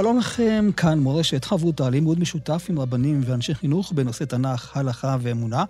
שלום לכם, כאן מורשת חברותה, לימוד משותף עם רבנים ואנשי חינוך בנושא תנ"ך, הלכה ואמונה.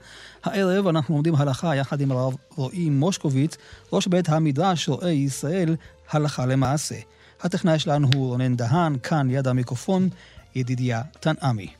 הערב אנחנו לומדים הלכה יחד עם הרב רועי מושקוביץ, ראש בית המדרש רועי ישראל, הלכה למעשה. הטכנאי שלנו הוא רונן דהן, כאן ליד המיקרופון, ידידיה תנעמי.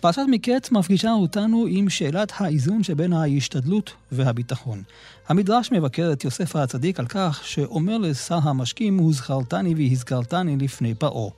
פרשת מקץ מפגישה אותנו עם שאלת האיזון שבין ההשתדלות והביטחון. המדרש מבקר את יוסף הצדיק על כך שאומר לשר המשקים, הוזכרתני והזכרתני לפני פרעה.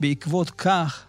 בעקבות כך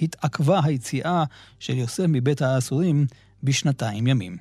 התעכבה היציאה של יוסף מבית האסורים בשנתיים ימים.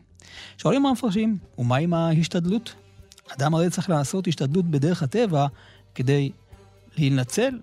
שואלים המפרשים, ומה עם ההשתדלות? אדם הרי צריך לעשות השתדלות בדרך הטבע כדי להינצל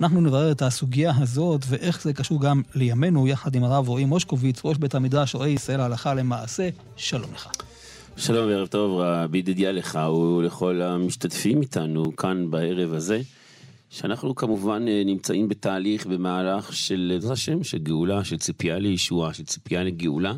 אנחנו נברר את הסוגיה הזאת ואיך זה קשור גם לימינו, יחד עם הרב רועי מושקוביץ, ראש בית המדרש רועי ישראל הלכה למעשה. שלום לך. שלום וערב טוב, רבי ידידיה לך ולכל המשתתפים איתנו כאן בערב הזה, שאנחנו כמובן אה, נמצאים בתהליך, במהלך של, בעזרת השם, של גאולה, של ציפייה לישועה, של ציפייה לגאולה.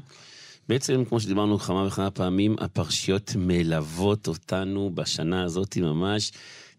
בעצם, כמו שדיברנו כמה וכמה פעמים, הפרשיות מלוות אותנו בשנה הזאת ממש.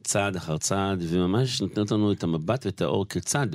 צעד אחר צעד, וממש נותנת לנו את המבט ואת האור כיצד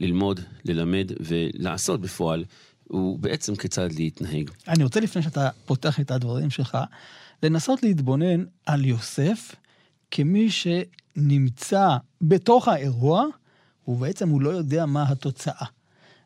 ללמוד, ללמד ולעשות בפועל, הוא בעצם כיצד להתנהג. אני רוצה לפני שאתה פותח את הדברים שלך, לנסות להתבונן על יוסף כמי שנמצא בתוך האירוע, ובעצם הוא לא יודע מה התוצאה.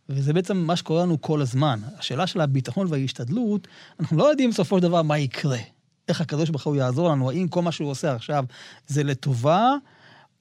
וזה בעצם מה שקורה לנו כל הזמן. השאלה של הביטחון וההשתדלות, אנחנו לא יודעים בסופו של דבר מה יקרה. איך הקדוש ברוך הוא יעזור לנו, האם כל מה שהוא עושה עכשיו זה לטובה,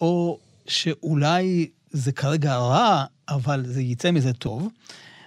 או שאולי זה כרגע רע, אבל זה יצא מזה טוב.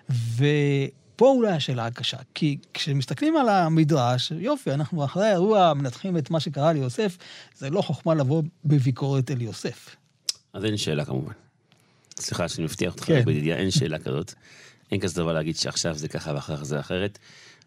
ופה אולי השאלה הקשה, כי כשמסתכלים על המדרש, יופי, אנחנו אחרי האירוע מנתחים את מה שקרה ליוסף, זה לא חוכמה לבוא בביקורת אל יוסף. אז אין שאלה כמובן. סליחה שאני מבטיח אותך, כן. בידידיה, אין שאלה כזאת. אין כזה דבר להגיד שעכשיו זה ככה ואחר כך זה אחרת.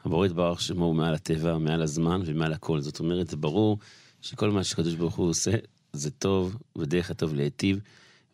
הבורא יתברך שמו הוא מעל הטבע, מעל הזמן ומעל הכל. זאת אומרת, זה ברור שכל מה שקדוש ברוך הוא עושה, זה טוב, ודרך הטוב להיטיב.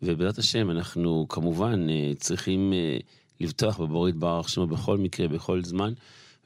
ובעזרת השם, אנחנו כמובן אה, צריכים אה, לבטוח בבורא יתברך שמו בכל מקרה, בכל זמן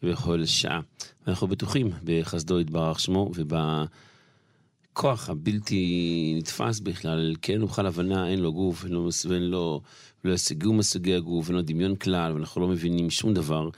ובכל שעה. ואנחנו בטוחים בחסדו יתברך שמו ובכוח הבלתי נתפס בכלל, כן נוכל הבנה, אין לו גוף, אין לו, ואין לו, לא הישגו מסוגי הגוף, אין לו דמיון כלל, ואנחנו לא מבינים שום דבר.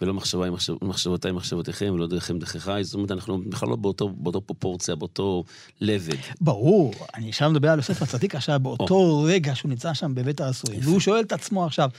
ולא מחשבה עם מחשב, מחשבותיי מחשבותיכם, ולא דרכם דרכיי, זאת אומרת, אנחנו בכלל לא באותו, באותו פרופורציה, באותו לבד. ברור, אני עכשיו מדבר על יוסף הצדיק עכשיו, באותו רגע שהוא נמצא שם בבית האסורים, והוא שואל את עצמו עכשיו,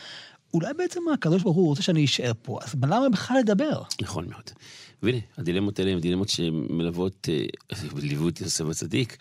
אולי בעצם הקדוש ברוך הוא רוצה שאני אשאר פה, אז למה בכלל לדבר? נכון מאוד. והנה, הדילמות האלה הן דילמות שמלוות, אה, ליוו את יוסף הצדיק,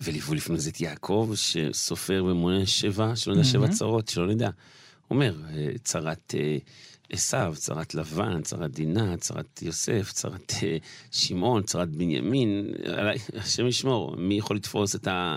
וליוו לפני זה את יעקב, שסופר ומונה שבע, שלא נדע שבע צרות, שלא נדע. אומר, אה, צרת... אה, עשיו, צרת לבן, צרת דינה, צרת יוסף, צרת uh, שמעון, צרת בנימין, עליי, השם ישמור, מי יכול לתפוס את, ה,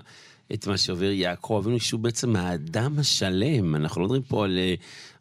את מה שעובר יעקב אבינו, שהוא בעצם האדם השלם, אנחנו לא מדברים פה על, אה,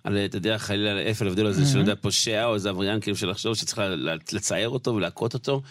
על אתה יודע, חלילה איפה להבדיל הזה, שלא יודע, פושע או איזה עבריין כאילו של לחשוב שצריך לצייר אותו ולהכות אותו.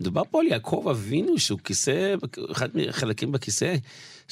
מדובר פה על יעקב אבינו, שהוא כיסא, אחד מהחלקים בכיסא,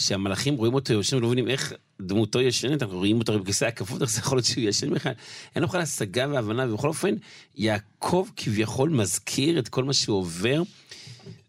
שהמלאכים רואים אותו יושן ולא מבינים איך דמותו ישנת, אנחנו רואים אותו בכיסא הכפות, איך זה יכול להיות שהוא ישן בכלל? אין לו בכלל השגה והבנה, ובכל אופן, יעקב כביכול מזכיר את כל מה שהוא עובר.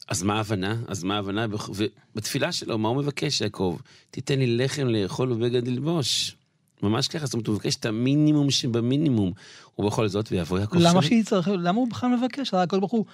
אז מה ההבנה? אז מה ההבנה? ובתפילה שלו, מה הוא מבקש, יעקב? תיתן לי לחם לאכול ובגד ללבוש. ממש ככה, זאת אומרת, הוא מבקש את המינימום שבמינימום. ובכל זאת, ויבוא יעקב. למה שיצטרך, למה הוא בכלל מבקש? הרי הקדוש ברוך הוא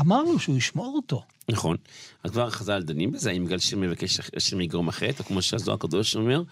אמר לו שהוא ישמור אותו. נכון. אז כבר חז"ל דנים בזה, האם בגלל שמבקש השם יגרום החטא, או כמו שהזוהר הקדוש אומר,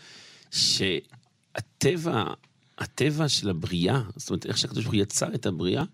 שהטבע, הטבע של הבריאה, זאת אומרת, איך שהקדוש ברוך הוא יצר את הבריאה,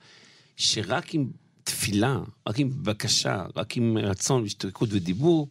שרק עם תפילה, רק עם בקשה, רק עם רצון והשתוקקות ודיבור,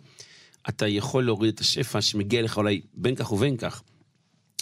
אתה יכול להוריד את השפע שמגיע לך אולי בין כך ובין כך.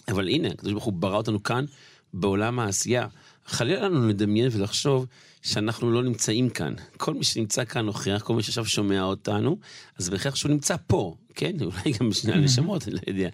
אבל הנה, הקדוש ברוך הוא ברא אותנו כאן בעולם העשייה, חלילה לנו לדמיין ולחשוב שאנחנו לא נמצאים כאן. כל מי שנמצא כאן נוכח, כל מי שעכשיו שומע אותנו, אז בהכרח שהוא נמצא פה, כן? אולי גם בשני הנשמות, אני לא יודע.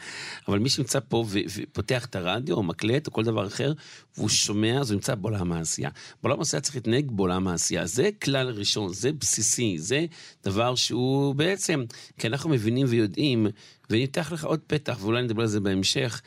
אבל מי שנמצא פה ופותח את הרדיו, או מקלט, או כל דבר אחר, והוא שומע, אז הוא נמצא בעולם העשייה. בעולם העשייה צריך להתנהג בעולם העשייה. זה כלל ראשון, זה בסיסי, זה דבר שהוא בעצם, כי אנחנו מבינים ויודעים, ואני אתח לך עוד פתח, ואולי נדבר על זה בהמשך.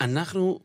אנחנו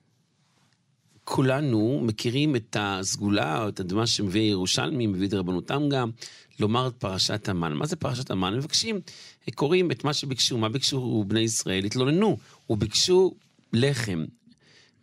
כולנו מכירים את הסגולה, או את הדמה שמביא ירושלמי, מביא את רבנותם גם, לומר את פרשת המן. מה זה פרשת המן? מבקשים, קוראים את מה שביקשו. מה ביקשו בני ישראל? התלוננו. וביקשו לחם.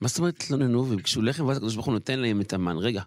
מה זאת אומרת התלוננו וביקשו לחם, ואז הקדוש ברוך הוא נותן להם את המן. רגע,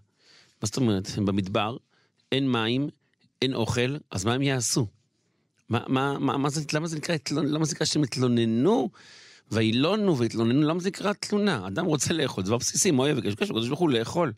מה זאת אומרת? הם במדבר, אין מים, אין אוכל, אז מה הם יעשו? מה, מה, מה, מה זה, למה זה נקרא, למה זה נקרא שהם התלוננו? וילונו והתלוננו, למה זה נקרא תלונה? אדם רוצה לאכול, דבר בסיסי, מה אוהב וקשקש, הקדוש ברוך הוא לאכול.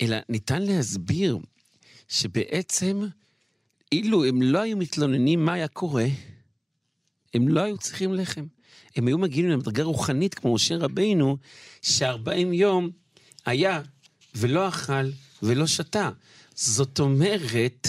אלא ניתן להסביר שבעצם, אילו הם לא היו מתלוננים, מה היה קורה? הם לא היו צריכים לחם. הם היו מגיעים למדרגה רוחנית, כמו משה רבינו, שארבעים יום היה ולא אכל ולא שתה. זאת אומרת,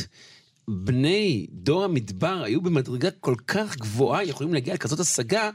בני דור המדבר היו במדרגה כל כך גבוהה, יכולים להגיע לכזאת השגה,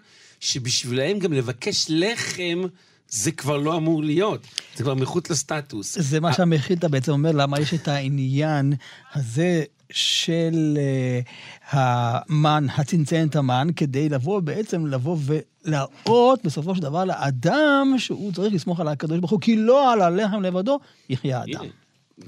שבשבילם גם לבקש לחם זה כבר לא אמור להיות, זה כבר מחוץ לסטטוס. זה מה שהמכילתא בעצם אומר, למה יש את העניין הזה של uh, המן, הצנצנת המן, כדי לבוא בעצם, לבוא ולהראות בסופו של דבר לאדם שהוא צריך לסמוך על הקדוש ברוך הוא, כי לא על הלחם לבדו יחיה האדם.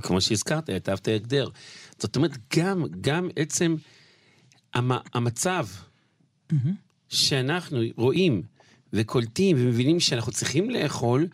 כמו שהזכרת, היטבת הגדר. זאת אומרת, גם, גם עצם המ, המצב mm-hmm. שאנחנו רואים וקולטים ומבינים שאנחנו צריכים לאכול,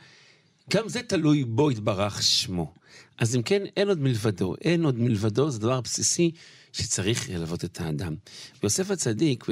גם זה תלוי בו יתברך שמו. אז אם כן, אין עוד מלבדו. אין עוד מלבדו, זה דבר בסיסי שצריך ללוות את האדם. ויוסף הצדיק,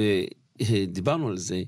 ודיברנו על זה,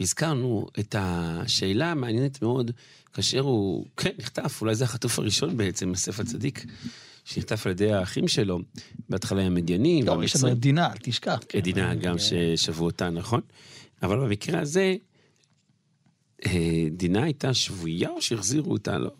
והזכרנו את השאלה המעניינת מאוד, כאשר הוא, כן, נחטף, אולי זה החטוף הראשון בעצם, יוסף הצדיק, שנחטף על ידי האחים שלו, בהתחלה עם המדיינים. טוב, יש לנו את דינה, אל תשכח. את דינה גם ששבו אותה, נכון? אבל במקרה הזה, אה, דינה הייתה שבויה או שהחזירו אותה? לא.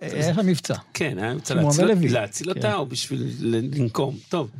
היה שם מבצע. כן, היה מבצע להציל אותה או בשביל לנקום. טוב,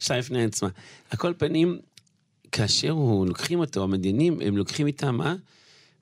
שי לפני עצמה. על כל פנים, כאשר הוא לוקחים אותו, המדיינים, הם לוקחים איתם מה?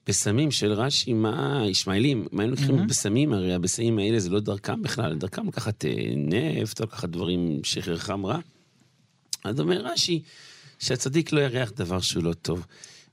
בסמים של רש"י, מה, ישמעאלים, מה הם לוקחים בסמים? הרי הבשמים האלה זה לא דרכם בכלל, דרכם לקחת אה, נפט, או לקחת דברים שחרחם רע. אז אומר רש"י, שהצדיק לא יריח דבר שהוא לא טוב.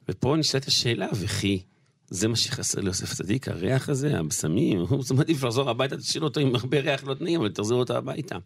ופה נשאלת השאלה, וכי זה מה שחסר ליוסף הצדיק, הריח הזה, הבשמים, הוא מעדיף לחזור הביתה, תשאיר אותו עם הרבה ריח לא תנאים, אבל תחזיר אותו הביתה.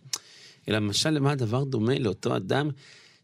אלא למשל, למה הדבר דומה לאותו אדם,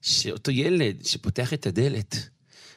שאותו ילד שפותח את הדלת,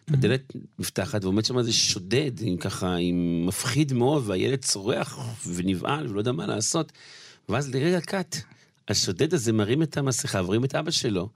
הדלת נפתחת ועומד שם איזה שודד, עם ככה, עם מפחיד מאוד, והילד צורח ונבהל ולא יודע מה לעשות. ואז לרגע קט, השודד הזה מרים את המסכה, ועוברים את אבא שלו.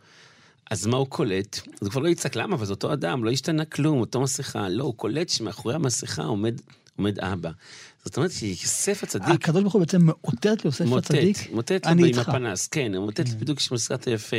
אז מה הוא קולט? הוא כבר לא יצעק, למה? אבל זה אותו אדם, לא השתנה כלום, אותו מסכה. לא, הוא קולט שמאחורי המסכה עומד, עומד אבא. זאת אומרת שיוסף הצדיק... הקדוש ברוך הוא בעצם מאותת ליוסף מוטט, הצדיק, מוטט אני לו עם איתך. הפנס, כן, הוא מוטט בדיוק כשמזכרת יפה.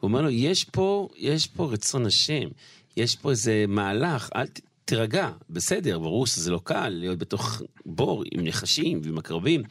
הוא אומר לו, יש פה, יש פה רצון השם, יש פה איזה מהלך, אל ת... תירגע, בסדר, ברור שזה לא קל להיות בתוך בור עם נחשים ועם עקרבים,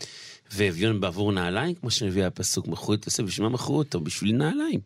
ואביון בעבור נעליים, כמו שמביא הפסוק, מכרו את יוסף, בשביל מה מכרו אותו? בשביל נעליים.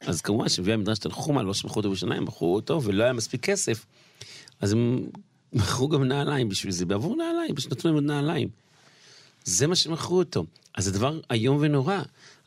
אז כמובן שמביא המדרש תנחומה, לא שמכרו אותו בשניים, מכרו אותו, ולא היה מספיק כסף, אז הם מכרו גם נעליים בשביל זה, בעבור נעליים, פשוט נתנו להם עוד נעליים. זה מה שמכרו אותו. אז זה דבר איום ונורא,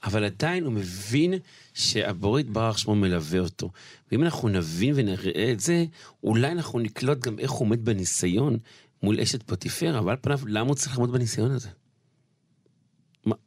אבל עדיין הוא מבין שהבורא יתברך שמו מלווה אותו. ואם אנחנו נבין ונראה את זה, אולי אנחנו נקלוט גם איך הוא עומד בניסיון מול אשת פוטיפרה, אבל על פניו, למה הוא צריך לעמוד בניסיון הזה?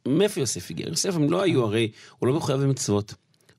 מאיפה יוסף הגיע? יוסף הם לא היו הרי, הוא לא מחויב במצוות,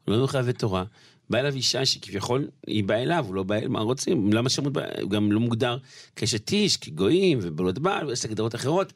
הוא לא מחויב בתורה. בא אליו אישה שכביכול היא באה אליו, הוא לא בא אל, מה רוצים? למה שמות? הוא גם לא מוגדר כאשת איש, כגויים ובעלות בעל, ויש הגדרות אחרות.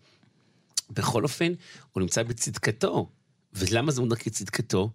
בכל אופן, הוא נמצא בצדקתו. ולמה זה מוגדר כצדקתו?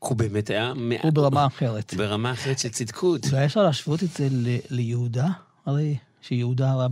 כי הוא באמת היה... הוא ברמה אחרת. ברמה אחרת של צדקות. אולי אפשר להשוות את זה ל- ליהודה, הרי שיהודה הרי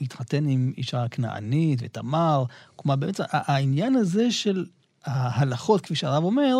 התחתן עם אישה כנענית ותמר. כלומר, באמת העניין הזה של ההלכות, כפי שהרב אומר,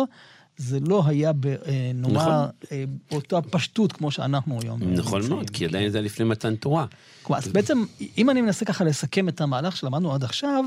זה לא היה, ב, אה, נאמר, נכון. אה, באותה פשטות כמו שאנחנו היום. נכון נמצאים. מאוד, כי עדיין זה היה לפני מתן תורה. כלומר, אז בעצם, אם אני מנסה ככה לסכם את המהלך שלמדנו עד עכשיו,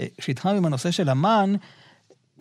אה, כשהתחלנו עם הנושא של המן,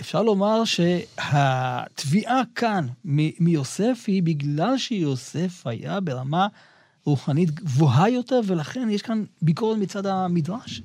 אפשר לומר שהתביעה כאן מ- מיוסף היא בגלל שיוסף היה ברמה רוחנית גבוהה יותר, ולכן יש כאן ביקורת מצד המדרש.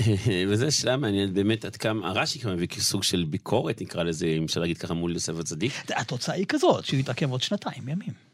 וזו שאלה מעניינת באמת עד כמה, הרש"י כמובן מביא כסוג של ביקורת, נקרא לזה, אם אפשר להגיד ככה, מול יוסף הצדיק. התוצאה היא כזאת, שהוא יתעכב עוד שנתיים ימים.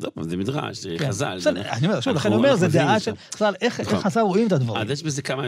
טוב, זה מדרש, זה כן. חז"ל. אני אומר, שוב, לכן אני אומר, זה דעה של. חז"ל, איך נכון. חז"ל רואים את הדברים. אז יש בזה כמה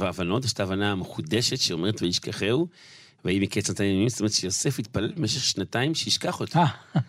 הבנות, יש את ההבנה המחודשת שאומרת וישכחהו, ויהי מקץ שנתיים ימים, זאת אומרת שיוסף התפלל במשך שנתיים שישכח אותו.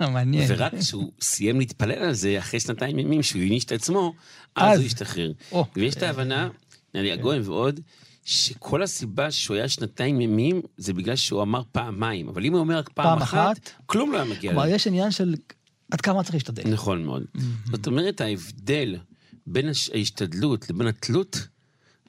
אה, מעניין. ורק כשהוא סיים להתפלל על זה, אחרי שנתיים ימים, שהוא העניש את עצמו, אז. הוא השתחרר. ויש את ההבנה, נראה לי הגויים ועוד, שכל הסיבה שהוא היה שנתיים ימים, זה בגלל שהוא אמר פעמיים. אבל אם הוא אומר רק פעם פעם אחת, אחת, כלום לא היה מגיע כלומר. יש עניין של עד כמה צריך להשתדל. נכון מאוד. זאת אומרת, ההבדל בין הש- ההשתדלות לבין התלות,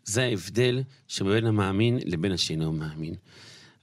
זה ההבדל שבין המאמין לבין השאינו מאמין.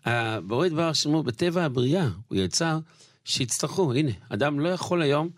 הבורא דבר שמו בטבע הבריאה, הוא יצר שיצטרכו, הנה, אדם לא יכול היום,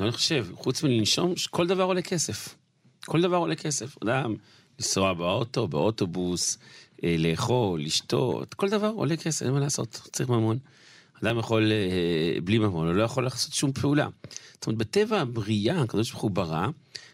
אני חושב, חוץ מלנשום, כל דבר עולה כסף. כל דבר עולה כסף. אדם, לנסוע באוטו, באוטובוס, אה, לאכול, לשתות, כל דבר עולה כסף, אין מה לעשות, צריך ממון. אדם יכול אה, בלי ממון, הוא לא יכול לעשות שום פעולה. זאת אומרת, בטבע הבריאה, הקדוש ברוך הוא ברא,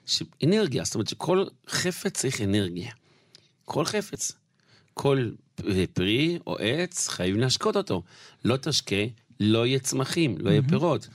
שאנרגיה, זאת אומרת שכל חפץ צריך אנרגיה. כל חפץ. כל אה, פרי או עץ, חייבים להשקות אותו. לא תשקה, לא יהיה צמחים, לא יהיה פירות.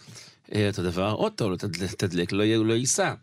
אותו דבר, אוטו, לא תדלק, לא לא ייסע.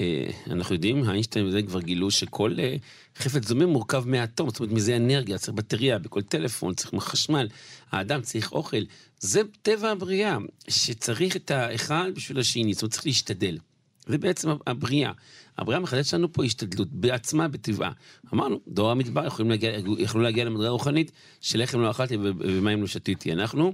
אה, אנחנו יודעים, איינשטיין וזה כבר גילו שכל אה, חפץ דומה מורכב מאטום, זאת אומרת מזה אנרגיה, צריך בטריה, בכל טלפון, צריך חשמל, האדם צריך אוכל. זה טבע הבריאה, שצריך את האחד בשביל השני, זאת אומרת צריך להשתדל. זה בעצם הבריאה. הבריאה מחדשת לנו פה השתדלות בעצמה, בטבעה. אמרנו, דור המדבר יכולים להגיע, יכלו להגיע למדרגה רוחנית של לחם לא אכלתי ומים לא שתיתי. אנחנו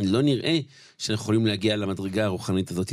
לא נראה שאנחנו יכולים להגיע למדרגה הרוחנית הזאת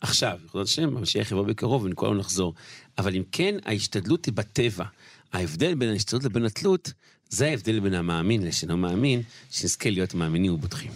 עכשיו. בעזרת השם, המשיח יבוא בקרוב ונכולנו לחזור. אבל אם כן, ההשתדלות היא בטבע. ההבדל בין ההשתדלות לבין התלות, זה ההבדל בין המאמין לשאינו מאמין, שנזכה להיות מאמינים ובוטחים.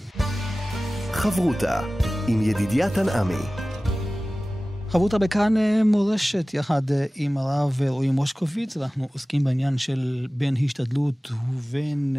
חברותה עם ידידיה תנעמי. חברותה בכאן אה, מורשת, יחד אה, עם הרב אה, רועי מושקוביץ, אנחנו עוסקים בעניין של בין השתדלות ובין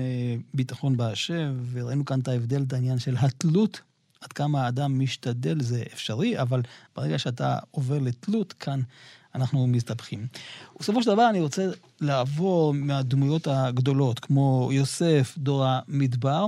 ביטחון בהשם, וראינו כאן את ההבדל, את העניין של התלות, עד כמה האדם משתדל זה אפשרי, אבל ברגע שאתה עובר לתלות, כאן אנחנו מסתבכים. בסופו של דבר אני רוצה לעבור מהדמויות הגדולות, כמו יוסף, דור המדבר,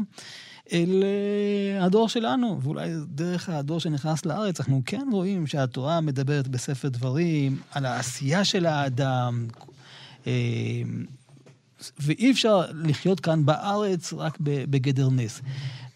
אל אה, הדור שלנו, ואולי דרך הדור שנכנס לארץ, אנחנו כן רואים שהתורה מדברת בספר דברים על העשייה של האדם, אה, ואי אפשר לחיות כאן בארץ רק בגדר נס.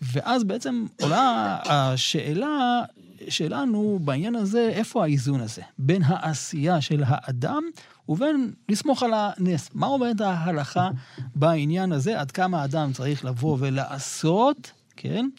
ואז בעצם עולה השאלה שלנו בעניין הזה, איפה האיזון הזה? בין העשייה של האדם ובין לסמוך על הנס. מה אומרת ההלכה בעניין הזה? עד כמה האדם צריך לבוא ולעשות, כן?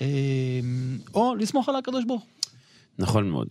אה, או לסמוך על הקדוש ברוך. נכון מאוד.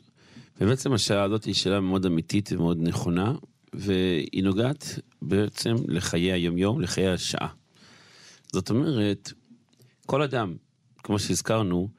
ובעצם השאלה הזאת היא שאלה מאוד אמיתית ומאוד נכונה, והיא נוגעת בעצם לחיי היומיום, לחיי השעה. זאת אומרת, כל אדם, כמו שהזכרנו,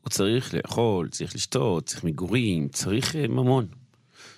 הוא צריך לאכול, צריך לשתות, צריך מגורים, צריך אה, ממון.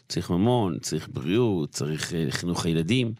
צריך ממון, צריך בריאות, צריך אה, חינוך הילדים.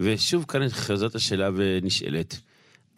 ושוב כאן חזרת השאלה ונשאלת,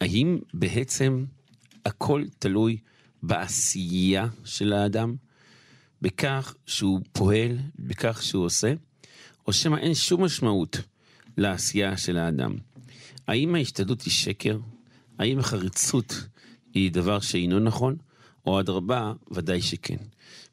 האם בעצם הכל תלוי בעשייה של האדם? בכך שהוא פועל, בכך שהוא עושה, או שמא אין שום משמעות לעשייה של האדם. האם ההשתדלות היא שקר? האם החריצות היא דבר שאינו נכון? או אדרבה, ודאי שכן.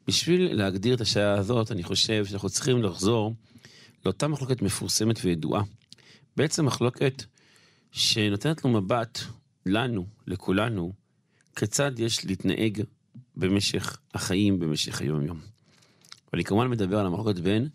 בשביל להגדיר את השאלה הזאת, אני חושב שאנחנו צריכים לחזור לאותה מחלוקת מפורסמת וידועה. בעצם מחלוקת שנותנת לנו מבט, לנו, לכולנו, כיצד יש להתנהג במשך החיים, במשך היום-יום. ואני כמובן מדבר על המחלוקת בין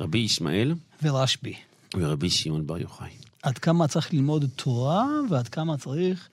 רבי ישמעאל ורשב"י. ורבי שמעון בר יוחאי. עד כמה צריך ללמוד תורה ועד כמה צריך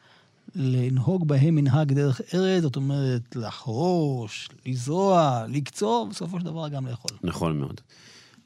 לנהוג בהם מנהג דרך ארץ, זאת אומרת, לחרוש, לזרוע, לקצור, בסופו של דבר גם לאכול. נכון מאוד.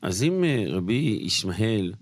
אז אם אה, רבי ישמעאל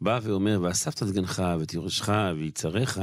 בא ואומר, ואספת את גנך ואת יורשך ויצריך,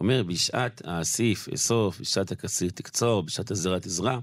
אומר, בשעת האסיף אסוף, בשעת הכסיר תקצור, בשעת הזרע תזרע.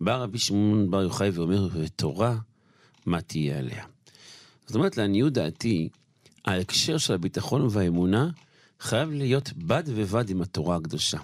בא רבי שמעון בר יוחאי ואומר, ותורה, מה תהיה עליה? זאת אומרת, לעניות דעתי, ההקשר של הביטחון והאמונה חייב להיות בד בבד עם התורה הקדושה.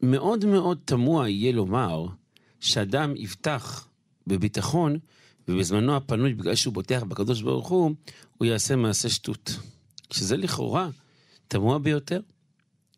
מאוד מאוד תמוה יהיה לומר שאדם יבטח בביטחון, ובזמנו הפנוי, בגלל שהוא בוטח בקדוש ברוך הוא, הוא יעשה מעשה שטות. שזה לכאורה תמוה ביותר.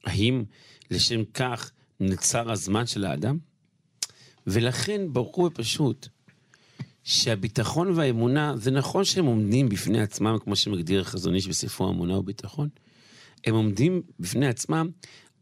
האם לשם כך נצר הזמן של האדם? ולכן ברור ופשוט שהביטחון והאמונה, זה נכון שהם עומדים בפני עצמם, כמו שמגדיר חזון איש בספרו אמונה וביטחון, הם עומדים בפני עצמם,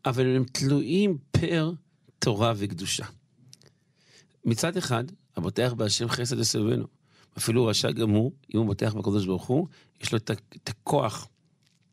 אבל הם תלויים פר תורה וקדושה. מצד אחד, הבוטח בהשם חסד לסביבנו. אפילו רשע גמור, אם הוא בוטח בקדוש ברוך הוא, יש לו את הכוח.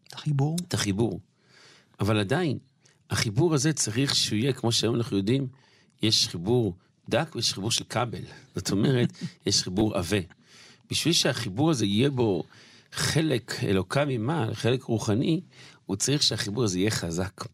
את החיבור. את החיבור. אבל עדיין, החיבור הזה צריך שהוא יהיה, כמו שהיום אנחנו יודעים, יש חיבור דק ויש חיבור של כבל. זאת אומרת, יש חיבור עבה. בשביל שהחיבור הזה יהיה בו חלק אלוקה ממעל, חלק רוחני, הוא צריך שהחיבור הזה יהיה חזק.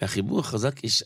והחיבור החזק יש,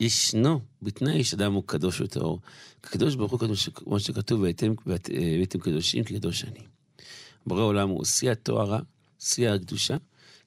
ישנו בתנאי שאדם הוא קדוש וטהור. הקדוש ברוך הוא, כמו שכתוב, והייתם קדושים כקדוש אני. בורא עולם הוא שיא הטוהרה, שיא הקדושה.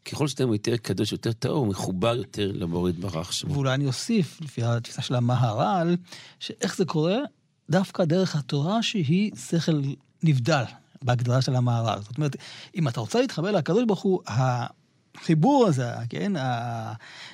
ככל שאתם יותר קדוש, יותר טהור, מחובר יותר לבורא יתברך שמו. ואולי אני אוסיף, לפי התפיסה של המהר"ל, שאיך זה קורה? דווקא דרך התורה שהיא שכל נבדל, בהגדרה של המהר"ל. זאת אומרת, אם אתה רוצה להתחבר לקדוש ברוך הוא, החיבור הזה, כן,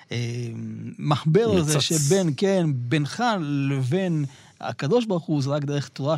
המחבר הזה שבין, כן, בינך לבין הקדוש ברוך הוא, זה רק דרך תורה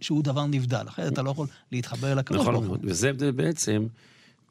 שהוא דבר נבדל. אחרת אתה לא יכול להתחבר לקדוש נכון, ברוך הוא. נכון, וזה בעצם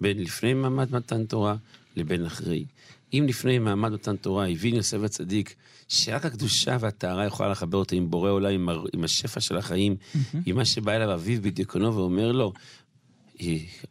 בין לפני מעמד מתן תורה לבין אחרי. אם לפני מעמד מתן תורה הבין יוסף הצדיק שרק הקדושה והטהרה יכולה לחבר אותו עם בורא עולם, עם, עם השפע של החיים, mm-hmm. עם מה שבא אליו אביו בדיוקנו ואומר לו,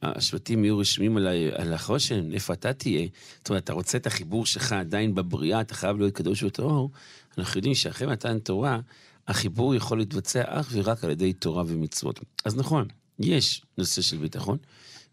השבטים יהיו רשמים על, על החושן, איפה אתה תהיה? זאת אומרת, אתה רוצה את החיבור שלך עדיין בבריאה, אתה חייב להיות קדוש וטהור. אנחנו יודעים שאחרי מתן תורה, החיבור יכול להתבצע אך ורק על ידי תורה ומצוות. אז נכון, יש נושא של ביטחון,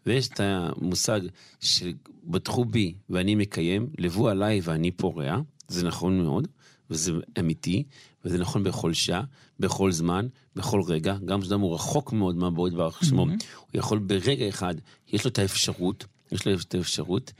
ויש את המושג שבטחו בי ואני מקיים, לבו עליי ואני פורע, זה נכון מאוד, וזה אמיתי, וזה נכון בכל שעה, בכל זמן, בכל רגע, גם כשאדם הוא רחוק מאוד מהבורא יתברך שמו, mm-hmm. הוא יכול ברגע אחד, יש לו את האפשרות, יש לו את האפשרות,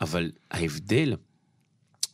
אבל ההבדל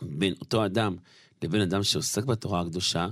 בין אותו אדם לבין אדם שעוסק בתורה הקדושה,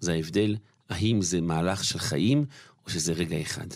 זה ההבדל האם זה מהלך של חיים או שזה רגע אחד.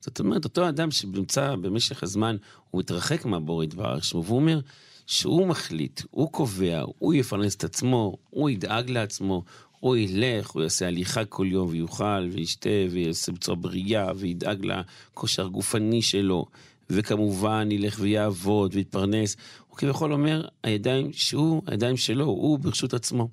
זאת אומרת, אותו אדם שנמצא במשך הזמן, הוא מתרחק מהבורא יתברך שמו, והוא אומר שהוא מחליט, הוא קובע, הוא יפרנס את עצמו, הוא ידאג לעצמו, הוא ילך, הוא יעשה הליכה כל יום ויאכל וישתה ויעשה בצורה בריאה וידאג לכושר הגופני שלו, וכמובן ילך ויעבוד ויתפרנס. הוא כביכול אומר, הידיים שהוא, הידיים שלו, הוא ברשות עצמו.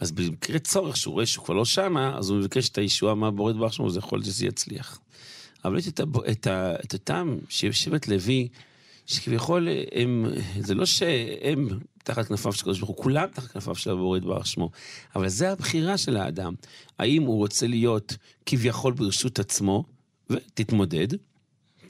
אז במקרה צורך שהוא רואה שהוא כבר לא שמה, אז הוא מבקש את הישועה מהבורא יתברך שמו, זה יכול להיות שזה יצליח. אבל יש את. את. את אותם שבט לוי, שכביכול הם, זה לא שהם תחת כנפיו של הקדוש ברוך הוא, כולם תחת כנפיו של הבורא יתברך שמו. אבל זה הבחירה של האדם. האם הוא רוצה להיות כביכול ברשות עצמו, ותתמודד,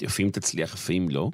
לפעמים תצליח, לפעמים לא.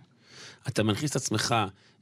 אתה מנכיס את עצמך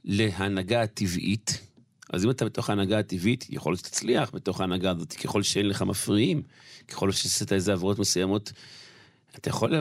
להנהגה הטבעית, אז אם אתה בתוך ההנהגה הטבעית, יכול להיות שתצליח בתוך ההנהגה הזאת, ככל שאין לך מפריעים, ככל שעשית איזה עברות מסוימות אתה יכול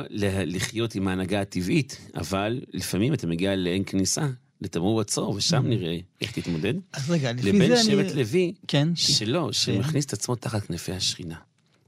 לחיות עם ההנהגה הטבעית, אבל לפעמים אתה מגיע לאין כניסה, לתמרור עצור, ושם mm. נראה איך תתמודד. אז רגע, לפי זה אני... לבין שבט לוי, כן, שלא, כן. שמכניס את עצמו תחת כנפי השכינה.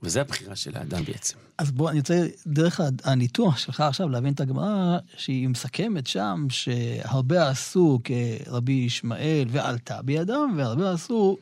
וזו הבחירה של האדם בעצם. אז בוא, אני רוצה דרך הניתוח שלך עכשיו להבין את הגמרא, שהיא מסכמת שם שהרבה עשו כרבי ישמעאל ועלתה בידם, והרבה עשו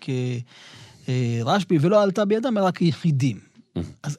כרשב"י ולא עלתה בידם, אלא רק יחידים. Mm. אז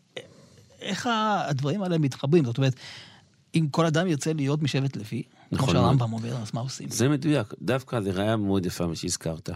איך הדברים האלה מתחברים? זאת אומרת, אם כל אדם ירצה להיות משבט לוי, נכון, כמו שהרמב"ם אומר, אז מה עושים? זה מדויק, דווקא זה ראיה מאוד יפה מה שהזכרת.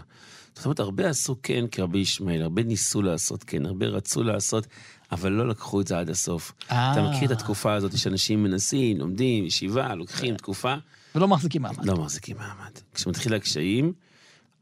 זאת אומרת, הרבה עשו כן כרבי ישמעאל, הרבה ניסו לעשות כן, הרבה רצו לעשות, אבל לא לקחו את זה עד הסוף. אתה אה. מכיר את התקופה הזאת שאנשים מנסים, לומדים, ישיבה, לוקחים תקופה. ולא מחזיקים מעמד. לא מחזיקים מעמד. כשמתחיל הקשיים,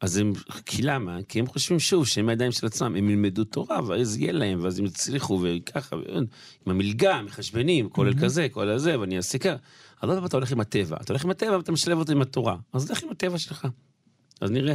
אז הם, כי למה? כי הם חושבים שוב שהם הידיים של עצמם, הם ילמדו תורה ואז יהיה להם, ואז הם יצליחו וככה, עם המלגה, מחשבנים, כולל Mhm. כזה, כולל זה, ואני אעשה ככה. אז לא אתה הולך עם הטבע, אתה הולך עם הטבע ואתה משלב אותו עם התורה, אז לך עם הטבע שלך, אז נראה.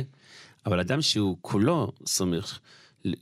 אבל אדם שהוא כולו סומך,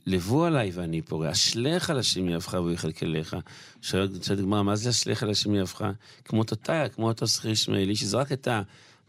לבוא עליי ואני פורע, אשליך על השם יהבך והוא יכלכלך. שואלת הגמרא, מה זה אשליך על השם יהבך? כמו תותיה, כמו אותו שכיר ישמעאלי, שזרק את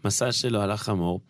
המסע שלו על החמור,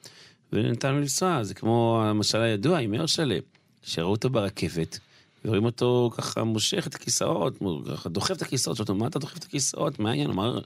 ונתן לו לנסוע. זה כמו המשל הידוע עם הרשלה, שראו אותו ברכבת, ורואים אותו ככה מושך את הכיסאות, ככה דוחף את הכיסאות, שאומרים, מה אתה דוחף את הכיסאות? מה העניין? אמר, אני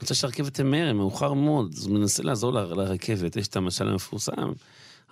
רוצה שהרכבת תמהר, מאוחר מאוד, אז הוא מנסה לעזור לרכבת, יש את המשל המפורסם.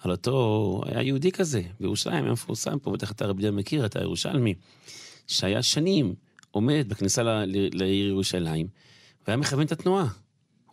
על אותו, היה יהודי כזה, בירושלים היה מפורסם פה, בטח אתה רבי דיין מכיר, אתה ירושלמי, שהיה שנים עומד בכניסה לעיר ירושלים, והיה מכוון את התנועה.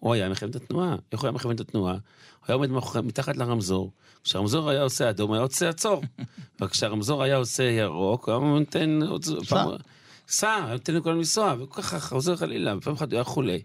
הוא היה מכוון את התנועה. איך הוא היה מכוון את התנועה? הוא היה עומד מתחת לרמזור, כשהרמזור היה עושה אדום, הוא היה עושה עצור. וכשהרמזור היה עושה ירוק, הוא היה נותן... סע. סע, היה נותן לכולם לנסוע, וככה חוזר חלילה, ופעם אחת הוא היה חולה.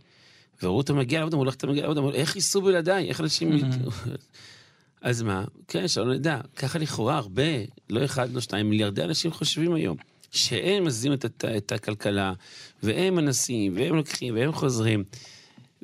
וראו אותו מגיע לעבודה, הוא הולך מגיע לעבודה, אמרו לו, איך ייסעו בלעדיי? איך אנשים... אז מה? כן, שלא נדע. ככה לכאורה הרבה, לא אחד, לא שתיים, מיליארדי אנשים חושבים היום. שהם מזיזים את, את, את הכלכלה, והם מנסים, והם לוקחים, והם חוזרים.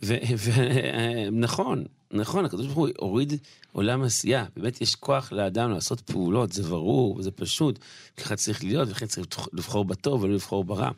ונכון, נכון, הקדוש ברוך הוא הוריד עולם עשייה. באמת יש כוח לאדם לעשות פעולות, זה ברור, זה פשוט. ככה צריך להיות, וכן צריך לבחור בטוב ולא לבחור ברע.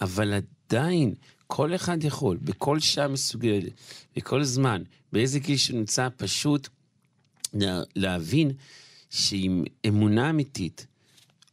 אבל עדיין, כל אחד יכול, בכל שעה מסוגלת, בכל זמן, באיזה גיל שנמצא, פשוט לה- להבין שעם אמונה אמיתית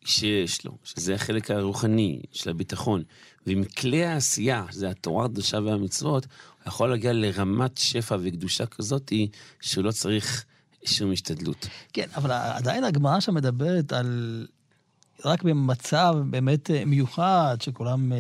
שיש לו, שזה החלק הרוחני של הביטחון, ועם כלי העשייה, שזה התורה הקדושה והמצוות, יכול להגיע לרמת שפע וקדושה כזאת שהוא לא צריך שום השתדלות. כן, אבל עדיין הגמרא שם מדברת על... רק במצב באמת אה, מיוחד, שכולם אה,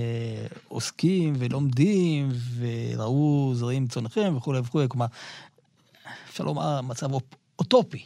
עוסקים ולומדים, וראו זרים צונכם וכולי וכולי, כלומר, אפשר לומר, מצב אופ- אוטופי.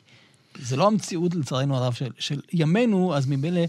זה לא המציאות, לצערנו הרב, של, של ימינו, אז ממילא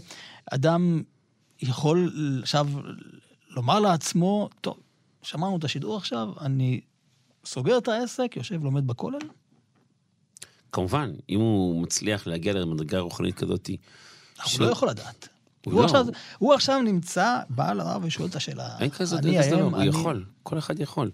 אדם יכול עכשיו לומר לעצמו, טוב, שמענו את השידור עכשיו, אני סוגר את העסק, יושב, לומד בכולל, כמובן, אם הוא מצליח להגיע למדרגה רוחנית כזאת, הוא שלא- לא יכול לדעת. הוא הוא, לא. עכשיו, הוא עכשיו נמצא, בא לרב ושואל את השאלה. אין כזה אני דבר, האם, הוא אני- יכול, כל אחד יכול.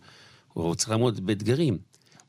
הוא צריך לעמוד באתגרים.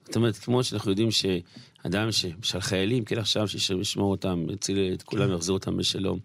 זאת אומרת, כמו שאנחנו יודעים שאדם. של חיילים, כן עכשיו, שישמור אותם, יציל את כולם, יחזיר אותם בשלום.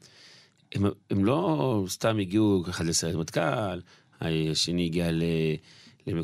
הם, הם לא סתם הגיעו אחד לסיירת מטכ"ל, השני הגיע ל...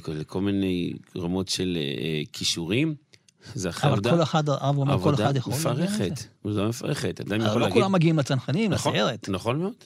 לכל מיני רמות של אה, כישורים. זה אחרי אבל עבודה, כל אחד, הרב אומר, כל עבודה אחד יכול. להגיע לזה. מפרכת. עבודה מפרכת. אדם אבל יכול לא להגיד... כולם מגיעים לצנחנים, נכון, לסיירת. נכון מאוד,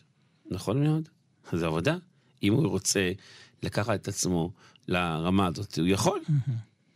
נכון מאוד. זו עבודה. אם הוא רוצה לקחת את עצמו לרמה הזאת, הוא יכול.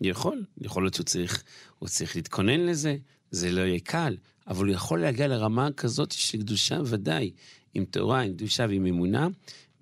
יכול. יכול להיות שהוא צריך, הוא צריך להתכונן לזה, זה לא יהיה קל, אבל הוא יכול להגיע לרמה כזאת של קדושה ודאי, עם תורה, עם קדושה ועם אמונה,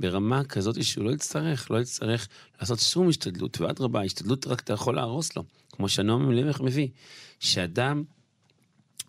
ברמה כזאת שהוא לא יצטרך, לא יצטרך לעשות שום השתדלות, ואדרבה, השתדלות רק אתה יכול להרוס לו, כמו שהנועם מלמך מביא, שאדם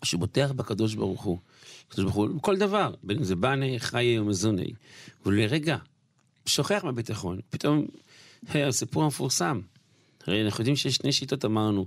שהוא בוטח בקדוש ברוך הוא, הקדוש ברוך הוא, כל דבר, בין אם זה בני, חיי ומזוני, ולרגע שוכח מהביטחון, פתאום, הסיפור המפורסם. הרי אנחנו יודעים שיש שני שיטות, אמרנו,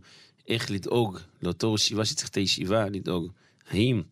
איך לדאוג לאותו ישיבה שצריך את הישיבה, לדאוג. האם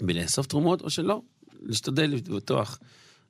בלאסוף תרומות או שלא, להשתדל לבטוח.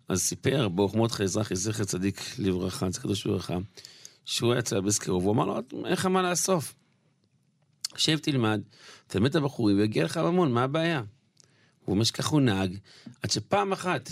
אז סיפר ברוך מרדכי אזרחי, זכר צדיק לברכה, קדוש לברכה, שהוא היה אצל הבסקרוב, והוא אמר לו, אין לך מה לאסוף. שב תלמד, תלמד את הבחורים ויגיע לך ממון, מה הבעיה? הוא אומר שככה הוא נהג, עד שפעם אחת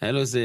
היה לו איזה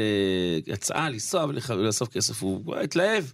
הצעה לנסוע ולאסוף כסף, הוא התלהב.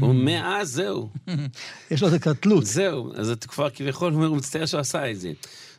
הוא אומר, מאז זהו, יש לו איזה קטלות. זהו. אז כבר כביכול אומר, הוא מצטער שהוא עשה את זה.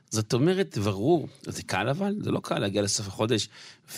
זאת אומרת, ברור, זה קל אבל, זה לא קל להגיע לסוף החודש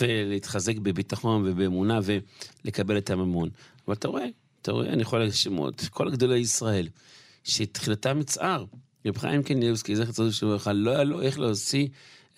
ולהתחזק בביטחון ובאמונה ולקבל את הממון. אבל אתה רואה, אתה רואה, אני יכול להגיד שמות, כל גדולי ישראל, שתחילתם מצער. רב חיים קניאבסקי, זכר צדיק לברכה, לא היה לו איך להוציא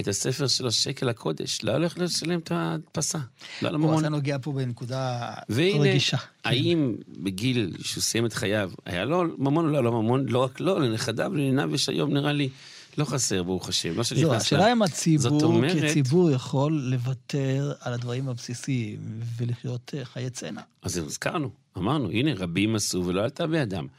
את הספר שלו שקל הקודש, לא היה לו איך לשלם את ההדפסה. לא היה לו ממון. עשה נוגע פה בנקודה והנה, רגישה. האם בגיל שהוא סיים את חייו, היה לו ממון או לא היה לו ממון? לא רק לו, לנכדיו, לניניו יש היום, נראה לי, לא חסר, ברוך השם. לא נכנס השאלה אם הציבור אומרת- כציבור יכול לוותר על הדברים הבסיסיים ולחיות אה, חיי צנע. אז הזכרנו, אמרנו, הנה, רבים עשו ולא עלתה בידם.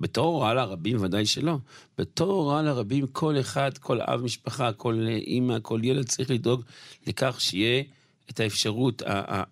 בתור הוראה לרבים ודאי שלא. בתור הוראה לרבים, כל אחד, כל אב משפחה, כל אימא, כל ילד צריך לדאוג לכך שיהיה את האפשרות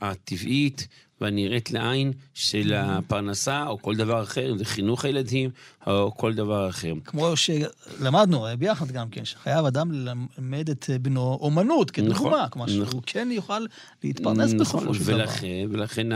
הטבעית והנראית לעין של הפרנסה, או כל דבר אחר, אם זה חינוך הילדים, או כל דבר אחר. כמו שלמדנו ביחד גם כן, שחייב אדם ללמד את בנו אומנות, כדוגמה, נכון, כלומר נכון. שהוא כן יוכל להתפרנס בסופו של דבר. ולכן, ולכן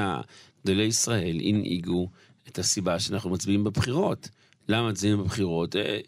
גדולי ישראל הנהיגו את הסיבה שאנחנו מצביעים בבחירות. למה מצביעים בבחירות? אה,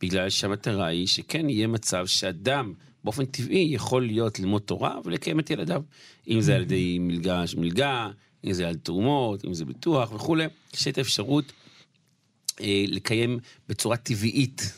בגלל שהמטרה היא שכן יהיה מצב שאדם באופן טבעי יכול להיות ללמוד תורה ולקיים את ילדיו. אם זה על ידי מלגה, מלגה, אם זה על תרומות, אם זה ביטוח וכולי, יש את האפשרות אה, לקיים בצורה טבעית,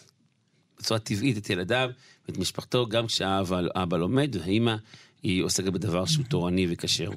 בצורה טבעית את ילדיו ואת משפחתו, גם כשהאבא האבא לומד והאימא היא עוסקת בדבר שהוא תורני וכשר.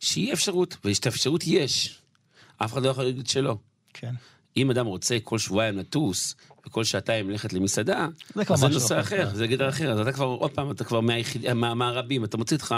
שיהיה אפשרות, ואת האפשרות יש. אף אחד לא יכול להגיד שלא. כן. אם אדם רוצה כל שבועיים לטוס, וכל שעתיים ללכת למסעדה, אז זה נושא אחר, אחר. זה גדר אחר, אז אתה כבר, עוד פעם, אתה כבר מהיחיד, מה, מהרבים, אתה מוציא אותך.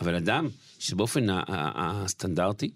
אבל אדם שבאופן הסטנדרטי,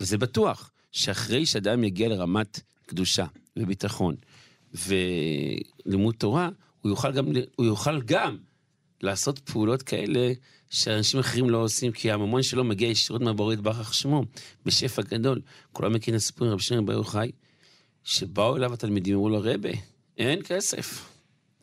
וזה בטוח, שאחרי שאדם יגיע לרמת קדושה וביטחון ולימוד תורה, הוא יוכל גם, הוא יוכל גם לעשות פעולות כאלה שאנשים אחרים לא עושים, כי הממון שלו מגיע ישירות מהבורא יתברך שמו, בשפע גדול. כולם מכירים את הסיפור עם רבי שמעון בר יוחאי, שבאו אליו התלמידים, אמרו לו, רבה, אין כסף.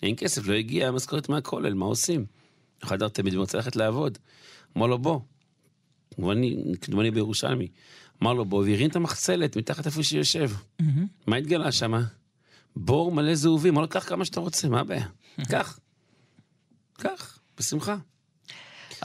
אין כסף, לא הגיעה המשכורת מהכולל, מה עושים? אחד התלמידים רוצה ללכת לעבוד. אמר לו, בוא. כמדומני בירושלמי. אמר לו, בוא, והרים את המחצלת מתחת איפה שיושב. מה התגלה שם? בור מלא זהובים. אמר לו, קח כמה שאתה רוצה, מה הבעיה? קח. קח, בשמחה.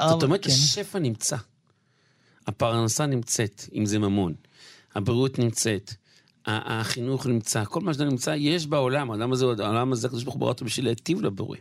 זאת אומרת, כן. השפע נמצא. הפרנסה נמצאת, אם זה ממון. הבריאות נמצאת. החינוך נמצא. כל מה שזה נמצא, יש בעולם. העולם הזה, העולם הזה, הקדוש ברוך הוא ברא אותו בשביל להיטיב לבורא.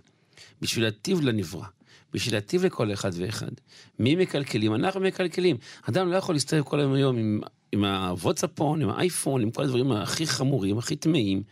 בשביל להיטיב לנברא. בשביל להיטיב לכל אחד ואחד. מי מקלקלים? אנחנו מקלקלים. אדם לא יכול להסתובב כל היום היום עם, עם הוואטסאפון, עם האייפון, עם כל הדברים הכי חמורים, הכי טמאים.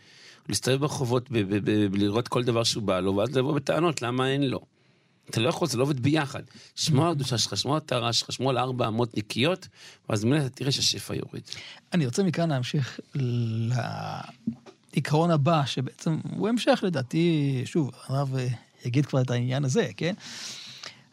להסתובב ברחובות לראות כל דבר שהוא בא לו, ואז לבוא בטענות למה אין לו. אתה לא יכול, זה לא עובד ביחד. שמור על הקדושה שלך, שמור על הטהרה שלך, שמור על ארבע אמות נקיות, ואז ממילא אתה תראה שהשפע יורד. אני רוצה מכאן להמשיך לעיקרון הבא, שבעצם הוא המשך לדעתי, שוב, הרב אה, יגיד כבר את העניין הזה, כן?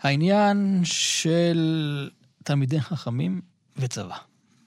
העניין של תלמידי חכמים וצבא.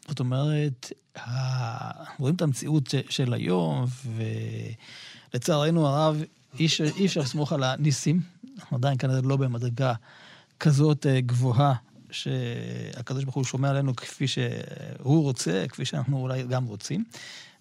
זאת אומרת, רואים את המציאות של היום, ולצערנו הרב, אי אפשר- לסמוך על הניסים. אנחנו עדיין כנראה לא במדרגה כזאת אה, גבוהה, שהקדוש ברוך הוא שומע עלינו כפי שהוא רוצה, כפי שאנחנו אולי גם רוצים,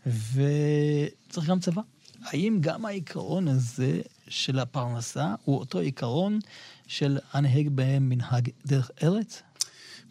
וצריך גם צבא. האם גם העיקרון הזה של הפרנסה הוא אותו עיקרון של הנהג בהם מנהג דרך ארץ?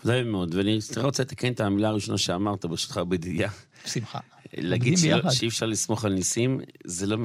ודאי מאוד, ואני רוצה לתקן את המילה הראשונה שאמרת, ברשותך, בדייה. בשמחה. להגיד שלא-. שאי אפשר לסמוך על ניסים, זה לא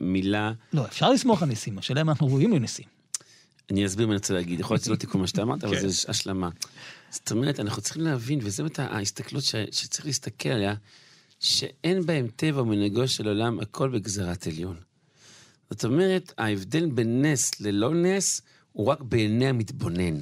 מילה, לא, אפשר לסמוך על ניסים, השאלה אם אנחנו ראויים לניסים. אני אסביר מה אני רוצה להגיד, יכול להיות שזה לא תיקון מה שאתה אמרת, אבל כן. זה השלמה. זאת אומרת, אנחנו צריכים להבין, וזו באמת ההסתכלות שצריך להסתכל עליה, שאין בהם טבע ומנהגו של עולם, הכל בגזרת עליון. זאת אומרת, ההבדל בין נס ללא נס הוא רק בעיני המתבונן.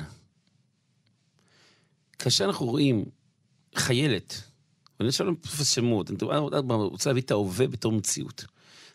כאשר אנחנו רואים חיילת, ואני עכשיו לא מתפס שמות, אני רוצה להביא את ההווה בתור מציאות.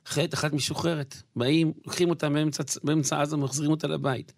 חיילת אחת משוחררת, באים, לוקחים אותה באמצע, באמצע עזה ומחזירים אותה לבית.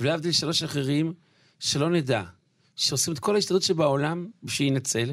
ולהבדיל שלוש אחרים, שלא נדע, שעושים את כל ההשתדלות שבעולם בשביל להינצל,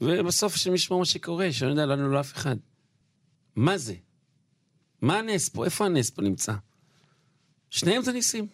ובסוף השם ישמור מה שקורה, שלא נדע לנו לא אף אחד. מה זה? מה הנס פה? איפה הנס פה נמצא? שניהם זה ניסים.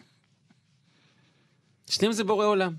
שניהם זה בורא עולם.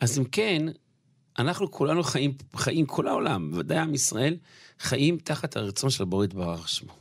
אז אם כן, אנחנו כולנו חיים, חיים כל העולם, ודאי עם ישראל, חיים תחת הרצון של הבורא יתברך שמו.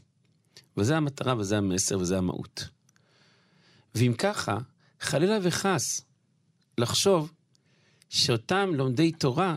וזה המטרה וזה המסר וזה המהות. ואם ככה, חלילה וחס, לחשוב שאותם לומדי תורה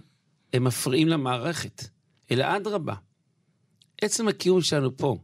הם מפריעים למערכת, אלא אדרבה. עצם הקיום שלנו פה,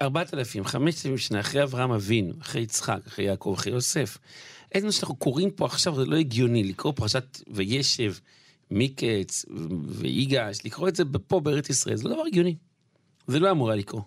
ארבעת אלפים, חמשת אלפים שנה אחרי אברהם אבינו, אחרי יצחק, אחרי יעקב, אחרי יוסף. עצם שאנחנו קוראים פה עכשיו זה לא הגיוני, לקרוא פרשת וישב, מקץ ויגש, לקרוא את זה פה בארץ ישראל, זה לא דבר הגיוני. זה לא אמור היה לקרוא.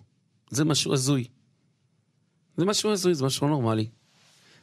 זה משהו הזוי. זה משהו הזוי, זה משהו לא נורמלי.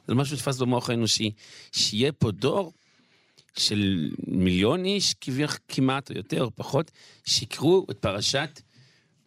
זה משהו שנתפס במוח האנושי. שיהיה פה דור של מיליון איש, כמעט, או יותר או פחות, שיקראו את פרשת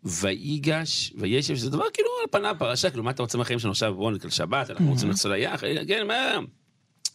ויגש וישב, שזה דבר כאילו על פניו פרשה, כאילו מה אתה רוצה מהחיים שלנו עכשיו, בואו נקרא שבת, אנחנו רוצים לחזור ליח, כן, מה?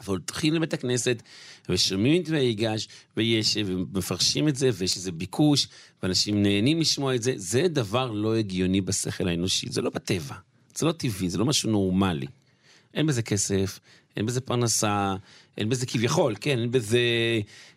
והולכים לבית הכנסת, ושומעים את ויגש וישב, ומפרשים את זה, ויש איזה ביקוש, ואנשים נהנים לשמוע את זה, זה דבר לא הגיוני בשכל האנושי, זה לא בטבע, זה לא טבעי, זה לא משהו נורמלי. אין בזה כסף, אין בזה פרנסה, אין בזה כביכול, כן, אין בזה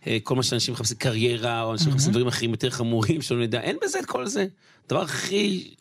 אה, כל מה שאנשים מחפשים קריירה, או אנשים מחפשים דברים אחרים יותר חמורים, שלא נדע, אין בזה את כל זה. הדבר הכי,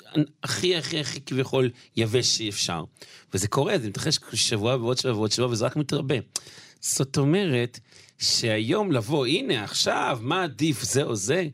הכי, הכי, הכי כביכול יבש שאפשר. וזה קורה, זה מתרחש שבוע ועוד שבוע ועוד שבוע, וזה רק מתרבה. זאת אומרת, שהיום לבוא, הנה, עכשיו, מה עדיף, זה או זה,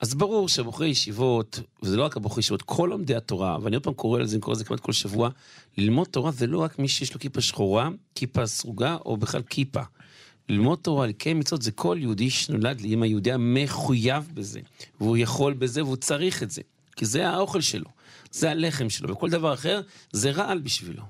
אז ברור שבחורי ישיבות, וזה לא רק הבחורי ישיבות, כל לומדי התורה, ואני עוד פעם קורא לזה, אני קורא לזה כמעט כל שבוע, ללמוד תורה זה לא רק מי שיש לו כיפה שחורה, כיפה סרוגה, או בכלל כיפה. ללמוד תורה, לקיים מצוות, זה כל יהודי שנולד לאמא יהודיה מחויב בזה. והוא יכול בזה והוא צריך את זה. כי זה האוכל שלו, זה הלחם שלו, וכל דבר אחר זה רעל בשבילו.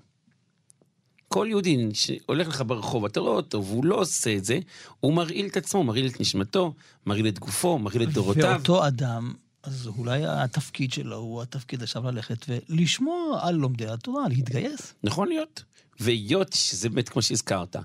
כל יהודי שהולך לך ברחוב, אתה רואה אותו, והוא לא עושה את זה, הוא מרעיל את עצמו, מרעיל את נשמתו, מרעיל את גופו, מרעיל את דורותיו. ואותו אדם, אז אולי התפקיד שלו הוא התפקיד עכשיו ללכת ולשמוע על לומדי התורה, להתגייס. נכון להיות. והיות שזה באמת כמו שהזכרת,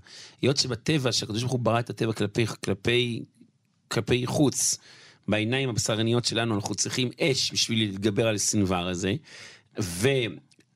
היות שבטבע, שהקדוש ברוך הוא ברא את הטבע כלפי, כלפי, כלפי חוץ, בעיניים הבשרניות שלנו אנחנו צריכים אש בשביל להתגבר על הסנוור הזה,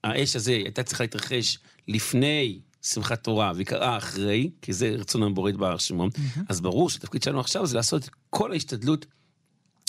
והאש הזה הייתה צריכה להתרחש לפני שמחת תורה והיא קרה אחרי, כי זה רצון הבורא יתברך שמו, mm-hmm. אז ברור שהתפקיד שלנו עכשיו זה לעשות כל ההשתדלות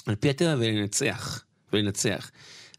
על פי הטבע ולנצח, ולנצח.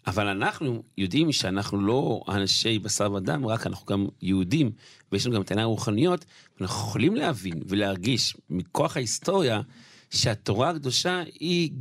אבל אנחנו יודעים שאנחנו לא אנשי בשר ודם, רק אנחנו גם יהודים, ויש לנו גם את העיניים הרוחניות, ואנחנו יכולים להבין ולהרגיש מכוח ההיסטוריה שהתורה הקדושה היא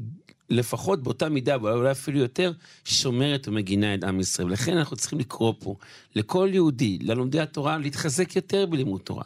לפחות באותה מידה, ואולי אפילו יותר, שומרת ומגינה את עם ישראל. ולכן אנחנו צריכים לקרוא פה לכל יהודי, ללומדי התורה, להתחזק יותר בלימוד תורה.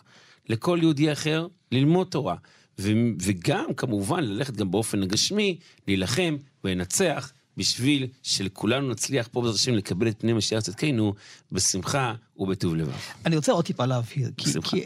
לכל יהודי אחר, ללמוד תורה. ו- וגם, כמובן, ללכת גם באופן הגשמי, להילחם ולנצח. בשביל שלכולנו נצליח פה בעזרת השם לקבל את פני משיח צדקנו בשמחה ובטוב לבב. אני רוצה עוד טיפה להבהיר, כי, כי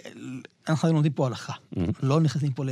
אנחנו לומדים פה הלכה, mm-hmm. לא נכנסים פה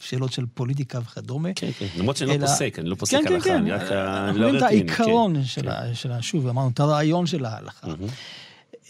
שאלות של פוליטיקה וכדומה. כן, כן, למרות שאני לא פוסק, אני לא פוסק כן, הלכה, כן, אני רק לא אנחנו רואים את העיקרון כן, של, כן. של, שוב, אמרנו, את הרעיון של ההלכה.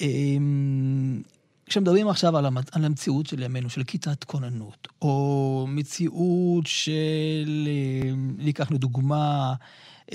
אמ, כשמדברים עכשיו על, המצ... על המציאות של ימינו, של כיתת כוננות, או מציאות של, אמ, ניקח לדוגמה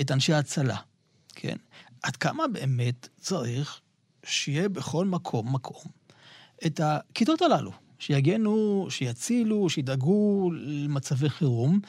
את אנשי ההצלה, כן? עד כמה באמת צריך שיהיה בכל מקום מקום את הכיתות הללו? שיגנו, שיצילו, שידאגו למצבי חירום.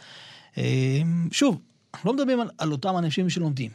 אמ, שוב, אנחנו לא מדברים על, על אותם אנשים שלומדים.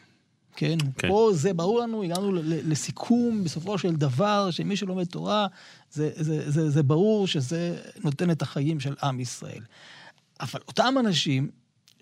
כן? כן. פה זה ברור לנו, הגענו לסיכום בסופו של דבר, שמי שלומד תורה, זה, זה, זה, זה ברור שזה נותן את החיים של עם ישראל. אבל אותם אנשים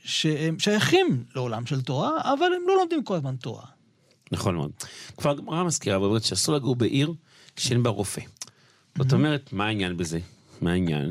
שהם שייכים לעולם של תורה, אבל הם לא לומדים כל הזמן תורה. נכון מאוד. כבר הגמרא מזכירה ואומרת שאסור לגור בעיר כשאין בה רופא. זאת אומרת, מה העניין בזה? מה העניין?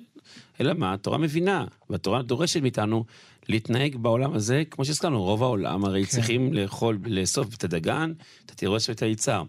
אלא מה, התורה מבינה, והתורה דורשת מאיתנו להתנהג בעולם הזה, כמו שהזכרנו, רוב העולם הרי כן. צריכים לאכול, לאסוף את הדגן, את התירוש ואת היצהר.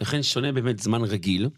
לכן שונה באמת זמן רגיל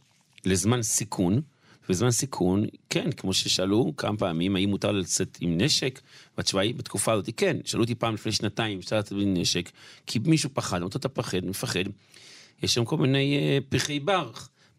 לזמן סיכון, וזמן סיכון, כן, כמו ששאלו כמה פעמים, האם מותר לצאת עם נשק, והתשובה היא, בתקופה הזאת, כן. שאלו אותי פעם לפני שנתיים, אפשר לצאת עם נשק, כי מישהו פחד, אמרתי, אתה פחד, מפחד. יש שם כל מיני אה, פרחי בר.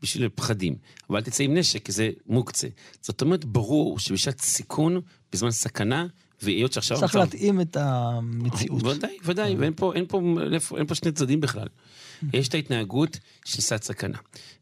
בשביל פחדים, אבל אל תצא עם נשק, כי זה מוקצה. זאת אומרת, ברור שבשעת סיכון, בזמן סכנה, והיות שעכשיו... צריך להתאים את המציאות. ודאי, ודאי, ואין פה, אין פה, אין פה שני צדדים בכלל. יש את ההתנהגות של סד סכנה.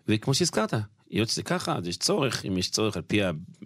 וכמו שהזכרת, היות שזה ככה, אז יש צורך, אם יש צורך על פי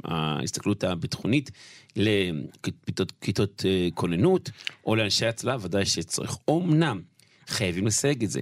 ההסתכלות הביטחונית, לכיתות אה, כוננות, או לאנשי הצלה, ודאי שיש צורך. אמנם, חייבים לסייג את זה.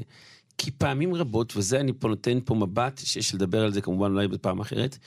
כי פעמים רבות, וזה אני פה נותן פה מבט, שיש לדבר על זה כמובן אולי בפעם אחרת,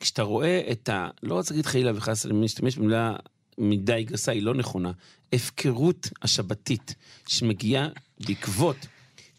כשאתה רואה את ה... לא רוצה להגיד חלילה וחס, אני משתמש במילה מדי גסה, היא לא נכונה. הפקרות השבתית שמגיעה בעקבות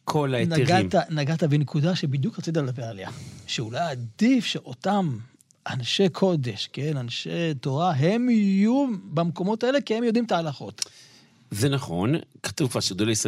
כל ההיתרים. נגעת, נגעת בנקודה שבדיוק רצית לדבר עליה. שאולי עדיף שאותם אנשי קודש, כן, אנשי תורה, הם יהיו במקומות האלה כי הם יודעים את ההלכות. זה נכון, כתוב כבר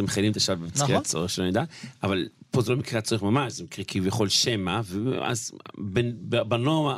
מחיילים את השבת במקרה נכון. הצורך, שלא נדע, אבל פה זה לא מקרה הצורך ממש, זה מקרה כביכול שמא, ואז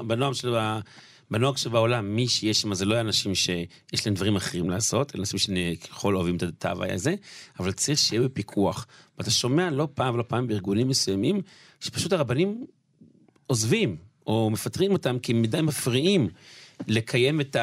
בנועם של... ה- בנוהג שבעולם, מי שיש שם זה לא אנשים שיש להם דברים אחרים לעשות, אלא אנשים שככל אוהבים את- ההוואי הזה, אבל צריך שיהיה בפיקוח. ואתה שומע לא פעם ולא פעם בארגונים מסוימים, שפשוט הרבנים עוזבים, או מפטרים אותם כי הם מדי מפריעים לקיים את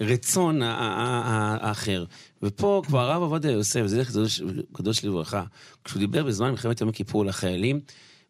הרצון ה- ה- ה- האחר. ופה כבר הרב עובדיה יוסף, זה קדוש, קדוש לברכה, כשהוא דיבר בזמן מלחמת יום הכיפור לחיילים,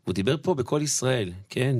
הוא דיבר פה בכל ישראל, כן,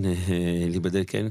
להיבדל, כן,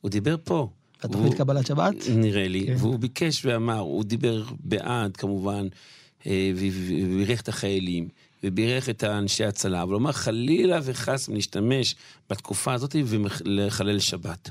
הוא דיבר פה. בתוכנית והוא- קבלת שבת? נראה לי, כן. והוא ביקש ואמר, הוא דיבר בעד כמובן, אה, ובירך את החיילים, ובירך את האנשי הצלה, אבל הוא אמר חלילה וחס מלהשתמש בתקופה הזאת ולחלל שבת.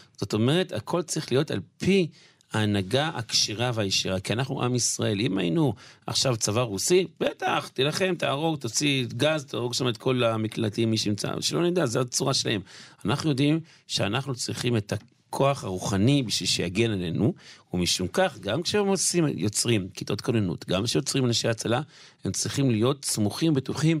זאת אומרת, הכל צריך להיות על פי ההנהגה הכשרה והישירה, כי אנחנו עם ישראל. אם היינו עכשיו צבא רוסי, בטח, תילחם, תהרוג, תוציא גז, תהרוג שם את כל המקלטים, מי שנמצא, שלא נדע, זו הצורה שלהם. אנחנו יודעים שאנחנו צריכים את הכוח הרוחני בשביל שיגן עלינו, ומשום כך, גם כשהם עושים, יוצרים כיתות כוננות, גם כשיוצרים אנשי הצלה, הם צריכים להיות סמוכים, בטוחים,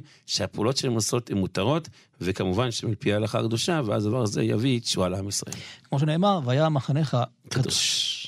שהפעולות שהם עושות הן מותרות, וכמובן שמפי ההלכה הקדושה, ואז הדבר הזה יביא תשועה לעם ישראל. כמו שנאמר, והיה מחנך קדוש.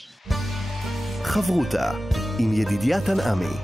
חברותה עם ידידיה תנעמי.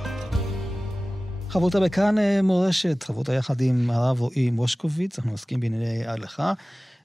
חברותה בכאן אה, מורשת, חברותה יחד עם הרב רועי מושקוביץ, אנחנו עוסקים בענייני ההלכה,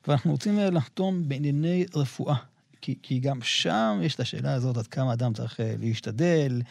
ואנחנו רוצים אה, לחתום בענייני רפואה. כי, כי גם שם יש את השאלה הזאת, עד כמה אדם צריך אה, להשתדל,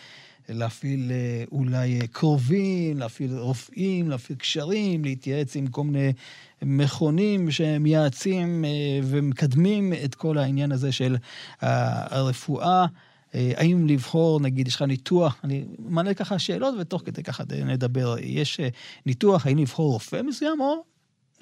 להפעיל אולי קרובים, להפעיל רופאים, להפעיל קשרים, להתייעץ עם כל מיני מכונים שמייעצים אה, ומקדמים את כל העניין הזה של אה, הרפואה. אה, האם לבחור, נגיד, יש לך ניתוח, אני מעלה ככה שאלות ותוך כדי ככה נדבר. יש אה, ניתוח, האם לבחור רופא מסוים או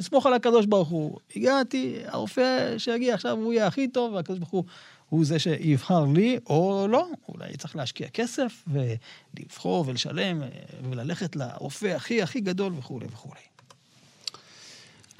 לסמוך על הקדוש ברוך הוא. הגעתי, הרופא שיגיע עכשיו הוא יהיה הכי טוב, והקדוש ברוך הוא הוא זה שיבחר לי, או לא, אולי צריך להשקיע כסף ולבחור ולשלם וללכת לרופא הכי הכי גדול וכולי וכולי.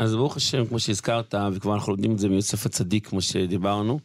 אז ברוך השם, כמו שהזכרת, וכבר אנחנו לומדים את זה מיוסף הצדיק, כמו שדיברנו,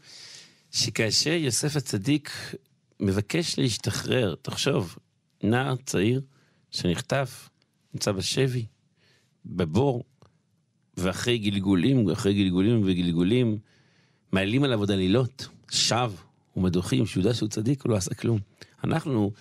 שכאשר יוסף הצדיק מבקש להשתחרר, תחשוב, נער צעיר שנחטף, נמצא בשבי, בבור, ואחרי גלגולים, אחרי גלגולים וגלגולים, מעלים עליו עוד עלילות, שווא ומדוחים, שהוא יודע שהוא צדיק, הוא לא עשה כלום. אנחנו,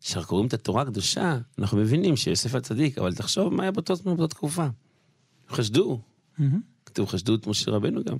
כשאנחנו קוראים את התורה הקדושה, אנחנו מבינים שיוסף הצדיק, אבל תחשוב מה היה באותה תקופה. חשדו, כתוב חשדו את משה רבנו גם.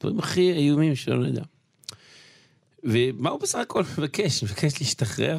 דברים הכי איומים שלא נדע. ומה הוא בסך הכל מבקש? מבקש להשתחרר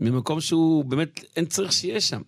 ממקום שהוא באמת, אין צריך שיהיה שם.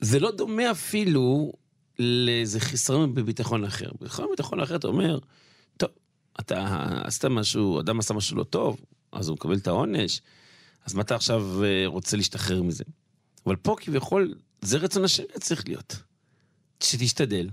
זה לא דומה אפילו לאיזה חיסרון בביטחון אחר. בביטחון ביטחון אחר אתה אומר, טוב, אתה עשית משהו, אדם עשה משהו לא טוב, אז הוא מקבל את העונש, אז מה אתה עכשיו אה, רוצה להשתחרר מזה? אבל פה כביכול, זה רצון השם צריך להיות. שתשתדל,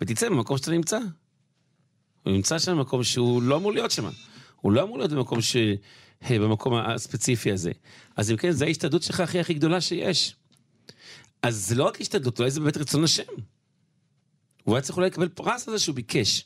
ותצא במקום שאתה נמצא. הוא נמצא שם במקום שהוא לא אמור להיות שם. הוא לא אמור להיות במקום, ש... אה, במקום הספציפי הזה. אז אם כן, זו ההשתדלות שלך הכי הכי גדולה שיש. אז זה לא רק השתדלות, אולי זה באמת רצון השם. הוא היה צריך אולי לקבל פרס על זה שהוא ביקש.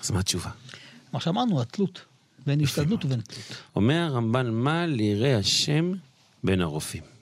אז מה התשובה? מה שאמרנו, התלות. בין השתדלות ובין תלות. אומר הרמב"ן, מה לירא השם בין הרופאים?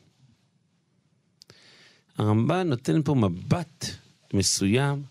הרמב"ן נותן פה מבט מסוים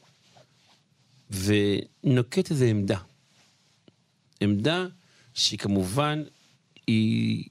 ונוקט איזו עמדה. עמדה שהיא כמובן, היא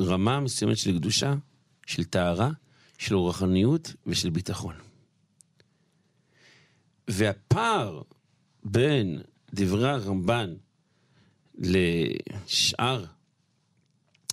רמה מסוימת של קדושה, של טהרה, של רוחניות ושל ביטחון. והפער בין דברי הרמב"ן לשאר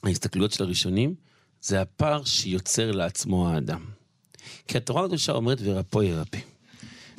ההסתכלויות של הראשונים, זה הפער שיוצר לעצמו האדם. כי התורה הקדושה אומרת ורפוא ירפא.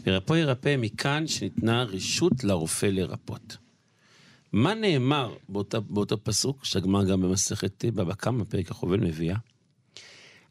ורפוא ירפא מכאן שניתנה רשות לרופא לרפות. מה נאמר באותה, באותו פסוק, שהגמר גם במסכת בבא קמא, פרק החובל מביאה?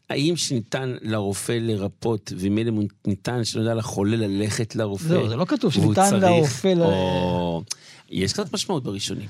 האם שניתן לרופא לרפות, ומילא ניתן, שלא יודע, לחולה ללכת לרופא? זהו, זה לא כתוב שניתן צריך, לרופא ל- או... יש קצת משמעות בראשונים.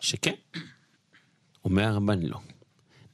שכן. אומר הרמב"ן לא.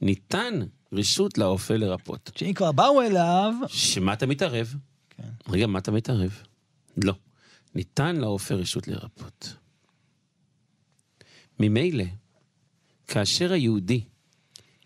ניתן רשות לרופא לרפות. שאם כבר באו אליו, שמה אתה מתערב? כן. רגע, מה אתה מתערב? לא. ניתן לרופא רשות לרפות. ממילא, כאשר היהודי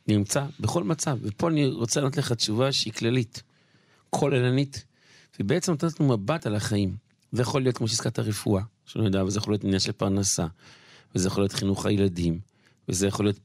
נמצא בכל מצב, ופה אני רוצה לענות לך תשובה שהיא כללית, כוללנית, ובעצם נותנת לנו מבט על החיים. זה יכול להיות, כמו שהזכרת, רפואה, שאני יודע, וזה יכול להיות עניין של פרנסה, וזה יכול להיות חינוך הילדים, וזה יכול להיות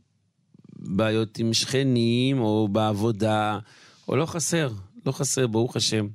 בעיות עם שכנים, או בעבודה, או לא חסר, לא חסר, ברוך השם.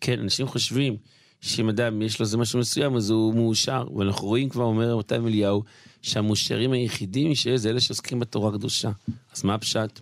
כן, אנשים חושבים שאם אדם יש לו איזה משהו מסוים, אז הוא מאושר, ואנחנו רואים כבר, אומר אותם אליהו, שהמאושרים היחידים שיש זה אלה שעוסקים בתורה הקדושה. אז מה הפשט?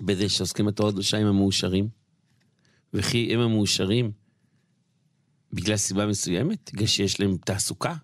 בזה שעוסקים בתורה הקדושה הם המאושרים? וכי הם המאושרים בגלל סיבה מסוימת? בגלל שיש להם תעסוקה?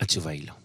התשובה היא לא.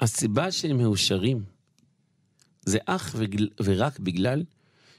הסיבה שהם מאושרים זה אך וגל... ורק בגלל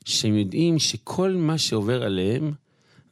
שהם יודעים שכל מה שעובר עליהם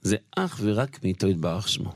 זה אך ורק מאיתו יתברך שמו.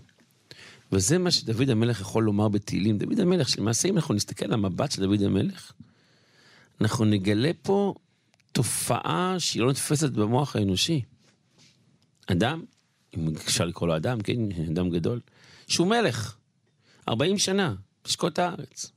וזה מה שדוד המלך יכול לומר בתהילים. דוד המלך, שלמעשה אם אנחנו נסתכל על המבט של דוד המלך, אנחנו נגלה פה תופעה שהיא לא נתפסת במוח האנושי. אדם, אם אפשר לקרוא לו אדם, כן, אדם גדול, שהוא מלך, 40 שנה, לשקוט הארץ.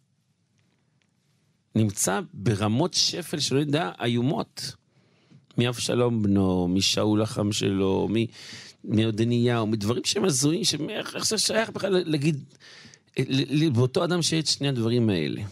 נמצא ברמות שפל שלא יודע, איומות. מאבשלום בנו, משאול החם שלו, מעודניהו, מדברים שהם הזויים, שאיך זה שייך בכלל להגיד, באותו אדם שיש את שני הדברים האלה.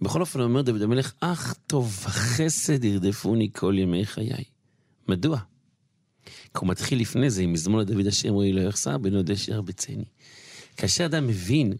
בכל אופן אומר דוד המלך, אך טוב וחסד ירדפוני כל ימי חיי. מדוע? כי הוא מתחיל לפני זה עם מזמור לדוד השם רואי לא יחסר, בנו דשא ירבצני. כאשר אדם מבין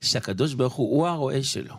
שהקדוש ברוך הוא, הוא הרועה שלו,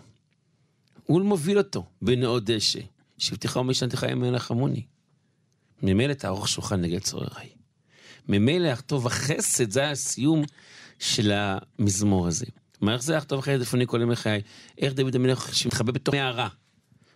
הוא מוביל אותו בנאו דשא, שבטיחה ומשנתך ימי לחמוני. ממילא תערוך שולחן נגד צורריי. ממילא הכתוב החסד, זה הסיום של המזמור הזה. מה איך זה הכתוב החסד לפני כל ימי חיי? איך דוד המלך שמתחבא בתוך מערה?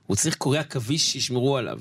הוא צריך קורי עכביש שישמרו עליו.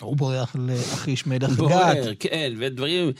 הוא בורח לאחיש מלך גת. בורח, כן, ודברים,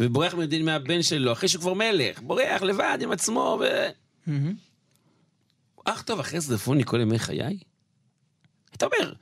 ובורח מדין מהבן שלו, אחרי שהוא כבר מלך, בורח לבד עם עצמו, ו... אך טוב החסד לפני כל ימי חיי? אתה אומר,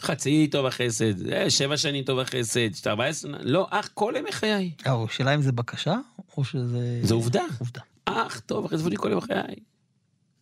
חצי טוב החסד, אה, שבע שנים טוב החסד, ארבע עשרה, לא, אך כל ימי חיי. אה, השאלה אם זה בקשה, או שזה... זו עובדה. עובדה. אך טוב החסד כל ימי חיי.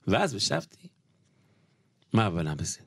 ואז ושבתי. מה ההבנה בזה?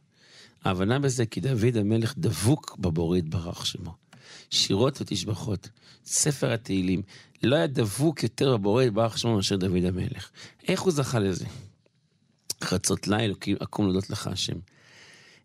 ההבנה בזה כי דוד המלך דבוק בבורא יתברך שמו. שירות ותשבחות, ספר התהילים, לא היה דבוק יותר בבורא יתברך שמו מאשר דוד המלך. איך הוא זכה לזה? חצות לילה, אקום להודות לך השם.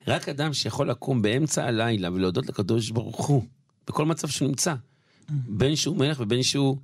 רק אדם שיכול לקום באמצע הלילה ולהודות לקדוש ברוך הוא, בכל מצב שהוא נמצא, בין שהוא מלך ובין שהוא...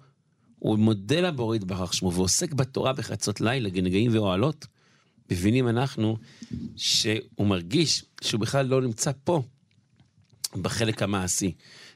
הוא מודה לבורא יתברך שמו ועוסק בתורה בחצות לילה, גנגאים ואוהלות, מבינים אנחנו שהוא מרגיש שהוא בכלל לא נמצא פה, בחלק המעשי.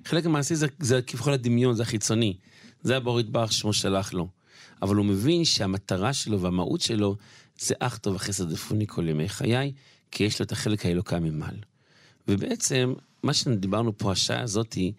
החלק המעשי זה, זה כביכול הדמיון, זה החיצוני. זה הבורא יתברך שמו שלח לו. אבל הוא מבין שהמטרה שלו והמהות שלו זה אך טוב וחסד דפוני כל ימי חיי, כי יש לו את החלק האלוקה ממעל. ובעצם, מה שדיברנו פה, השעה הזאתי,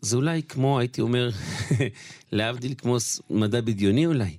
זה אולי כמו, הייתי אומר, להבדיל כמו מדע בדיוני אולי,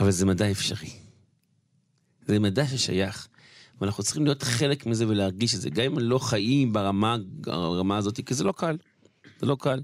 אבל זה מדע אפשרי. זה מדע ששייך, ואנחנו צריכים להיות חלק מזה ולהרגיש את זה, גם אם לא חיים ברמה, ברמה הזאת, כי זה לא קל. זה לא קל.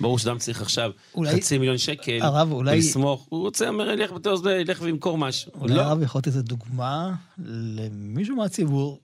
ברור שאדם צריך עכשיו אולי, חצי מיליון שקל, הרב, אולי... ולסמוך, הוא רוצה, אומר, ילך זה, ילך וימכור משהו. אולי לא. הרב יכול לתת איזה דוגמה למישהו מהציבור,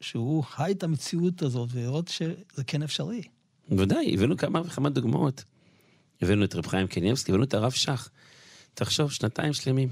שהוא חי את המציאות הזאת, ולראות שזה כן אפשרי. בוודאי, הבאנו כמה וכמה דוגמאות. הבאנו את רב חיים קניאבסקי, הבאנו את הרב שך. תחשוב, שנתיים שלמים.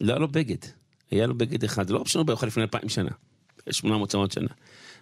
לא היה לו בגד. היה לו בגד אחד, לא פשוט באוכל לפני אלפיים שנה. 800-900 שנה.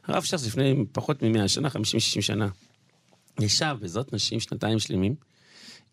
הרב שך לפני פחות מ-100 שנה, 50-60 שנה. ישב בעזרת נשים שנתיים שלמים,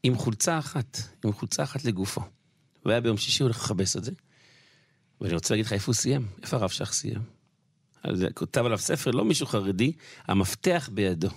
עם חולצה אחת, עם חולצה אחת לגופו. והיה ביום שישי הולך לכבס את זה. ואני רוצה להגיד לך איפה הוא סיים, איפה הרב שך סיים. אז כותב עליו ספר, לא מישהו חרדי, המפתח בידו.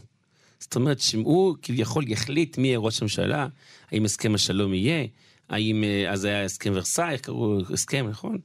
זאת אומרת שהוא כביכול יחליט מי יהיה ראש הממשלה, האם הסכם השלום יהיה, האם אז היה הסכם ורסאי, איך קראו הסכם, נכון?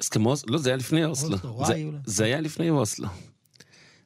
הסכם אוסלו, לא, זה היה לפני אוסלו. אוסלו, זה, וואי. זה היה לפני אוסלו.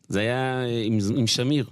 זה היה עם, עם שמיר,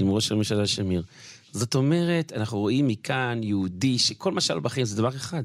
עם ראש הממשלה שמיר. זאת אומרת, אנחנו רואים מכאן יהודי שכל מה שהיה לו בחיים זה דבר אחד.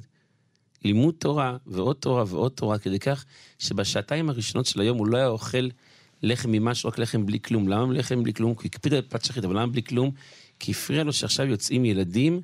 לימוד תורה ועוד תורה ועוד תורה, כדי כך שבשעתיים הראשונות של היום הוא לא היה אוכל לחם ממשהו, רק לחם בלי כלום. למה לחם בלי כלום? כי הוא הקפיד על פת שחית, אבל למה בלי כלום? כי הפריע לו שעכשיו יוצאים ילדים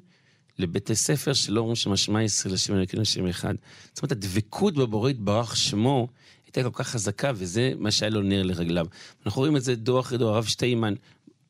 לבתי ספר שלא אומרים שמשמע ישראל השם אלוקינו השם אחד. זאת אומרת, הדבקות בבורא יתברך שמו, הייתה כל כך חזקה, וזה מה שהיה לו נר לרגליו. אנחנו רואים את זה דור אחרי דור, הרב שטיינמן,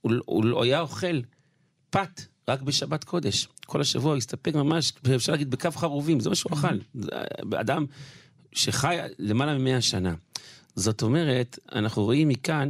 הוא, הוא, הוא היה אוכל פת רק בשבת קודש. כל השבוע הוא הסתפק ממש, אפשר להגיד, בקו חרובים, זה מה שהוא אכל. אדם שחי למעלה ממאה שנה. זאת אומרת, אנחנו רואים מכאן,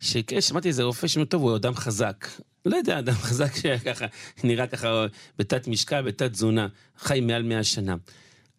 שכן, שמעתי איזה רופא שאומר, טוב, הוא אדם חזק. לא יודע, אדם חזק שככה, נראה ככה בתת משקל, בתת תזונה, חי מעל מאה שנה.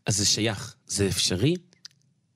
אז זה שייך, זה אפשרי,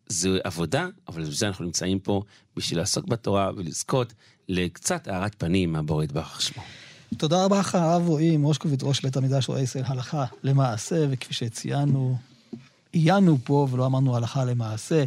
זה עבודה, אבל בזה אנחנו נמצאים פה בשביל לעסוק בתורה ולזכות לקצת הארת פנים מהבורא יתברך שמו. תודה רבה לך, הרב רועי מושקוביץ, ראש בית המקדש רואה ישראל הלכה למעשה, וכפי שציינו, עיינו פה ולא אמרנו הלכה למעשה,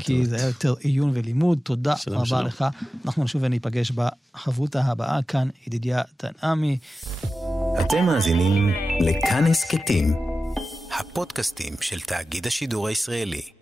כי זה היה יותר עיון ולימוד. תודה שלום, רבה שלום. לך. אנחנו נשוב וניפגש בחברותה הבאה כאן, ידידיה תנעמי. אתם מאזינים לכאן הסכתים, הפודקאסטים של תאגיד השידור הישראלי.